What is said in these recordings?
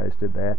guys did that.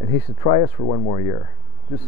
And he said, try us for one more year. Just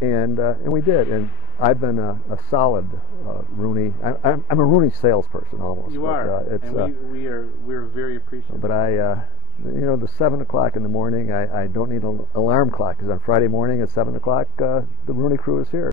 and uh, and we did. And I've been a, a solid uh, Rooney. I, I'm, I'm a Rooney salesperson almost. You but, are, Uh, and uh, we, we are we're very appreciative. but I, uh, you know, the seven o'clock in the morning, I, I don't need an alarm clock because on Friday morning at seven o'clock, uh, the Rooney crew is here.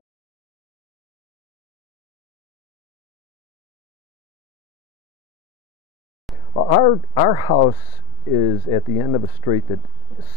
Well, our our house is at the end of a street that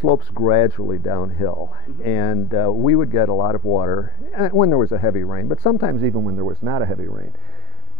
slopes gradually downhill, and uh, we would get a lot of water uh, when there was a heavy rain, but sometimes even when there was not a heavy rain.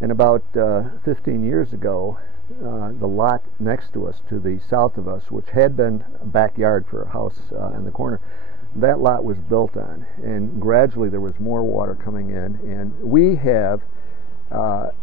And about uh, 15 years ago, uh, the lot next to us, to the south of us, which had been a backyard for a house uh, in the corner, that lot was built on, and gradually there was more water coming in, and we have.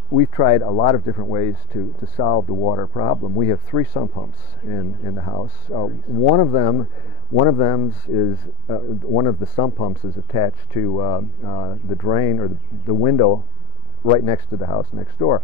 We've tried a lot of different ways to, to solve the water problem. We have three sump pumps in, in the house. Uh, one of them, one of them is uh, one of the sump pumps is attached to uh, uh, the drain or the, the window right next to the house next door.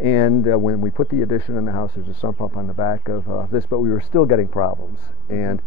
And uh, when we put the addition in the house, there's a sump pump on the back of uh, this, but we were still getting problems. And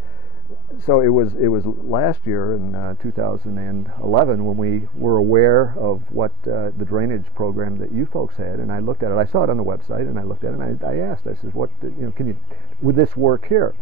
so it was it was last year in uh, 2011 when we were aware of what uh, the drainage program that you folks had, and I looked at it. I saw it on the website, and I looked at it, and I, I asked. I said, "What you know? Can you would this work here?"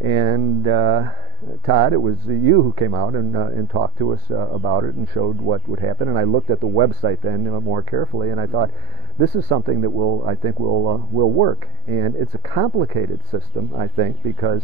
And uh, Todd, it was you who came out and uh, and talked to us uh, about it and showed what would happen. And I looked at the website then uh, more carefully, and I thought. This is something that will, I think, will uh, will work, and it's a complicated system, I think, because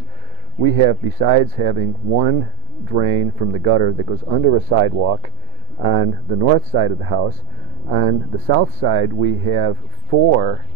we have, besides having one drain from the gutter that goes under a sidewalk on the north side of the house, on the south side we have four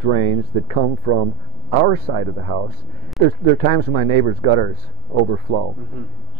drains that come from our side of the house. There's, there are times when my neighbor's gutters overflow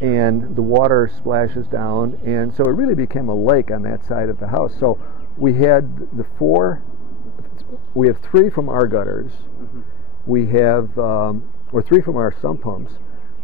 and the water splashes down, and so it really became a lake on that side of the house. So we had the four, we have three from our gutters, we have, um, or three from our sump pumps,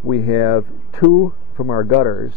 we have two from our gutters,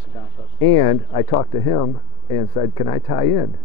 and I talked to him and said, "Can I tie in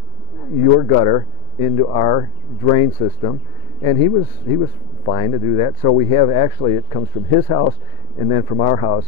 your gutter into our drain system?" And he was he was fine to do that. So we have actually it comes from his house and then from our house,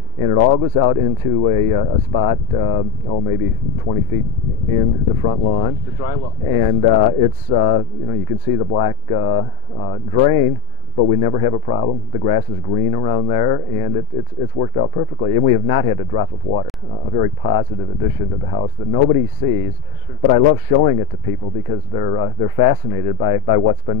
and it all goes out into a, uh, a spot, uh, oh maybe 20 feet in the front lawn the dry well. and uh, it's uh, you know you can see the black uh, uh, drain, but we never have a problem. The grass is green around there, and it, it's it's worked out perfectly. And we have not had a drop of water. Uh, a very positive addition to the house that nobody sees, Sure. but I love showing it to people because they're uh, they're fascinated by, by what's been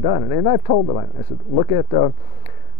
done. And, and I've told them I said look at. Uh,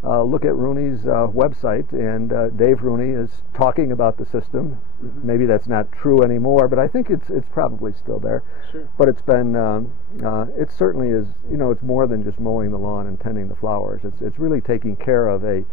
uh, look at Rooney's uh, website, and uh, Dave Rooney is talking about the system. Maybe that's not true anymore, but I think it's it's probably still there. Sure. But it's been um, uh, it certainly is. You know, it's more than just mowing the lawn and tending the flowers. It's it's really taking care of a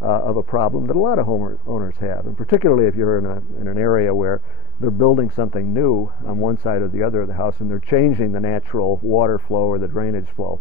uh, of a problem that a lot of homeowners owners have, and particularly if you're in a in an area where they're building something new on one side or the other of the house, and they're changing the natural water flow or the drainage flow.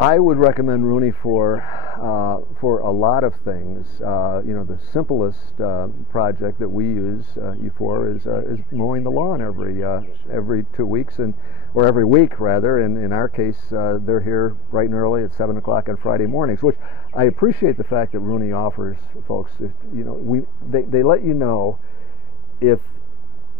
I would recommend Rooney for uh, for a lot of things. Uh, you know, the simplest uh, project that we use uh, you for is uh, is mowing the lawn every uh, every two weeks and or every week rather. And in our case, uh, they're here bright and early at seven o'clock on Friday mornings, which I appreciate the fact that Rooney offers folks. If, you know, we they they let you know if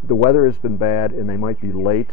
the weather has been bad and they might be late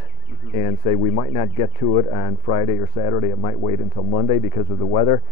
and say we might not get to it on Friday or Saturday, it might wait until Monday because of the weather.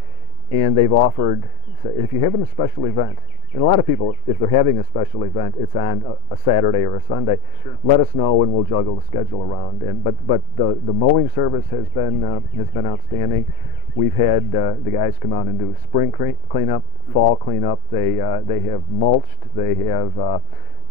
And they've offered, so if you're having a special event, and a lot of people, if they're having a special event, it's on a, a Saturday or a Sunday. Sure. Let us know and we'll juggle the schedule around. And but but the the mowing service has been uh, has been outstanding. We've had uh, the guys come out and do spring clean- cleanup, fall cleanup. They uh, they have mulched. They have uh,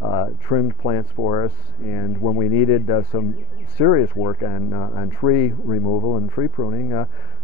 uh, trimmed plants for us, and when we needed uh, some serious work on uh, on tree removal and tree pruning,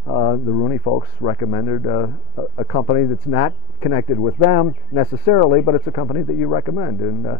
uh, the Rooney folks recommended uh, a, a company that's not connected with them necessarily, but it's a company that you recommend, and uh,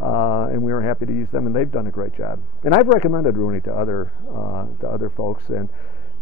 uh, and we were happy to use them, and they've done a great job. And I've recommended Rooney to other uh, to other folks, and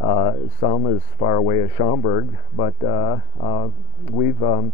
uh, some as far away as Schaumburg, but uh, uh, we've um,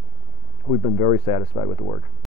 we've been very satisfied with the work.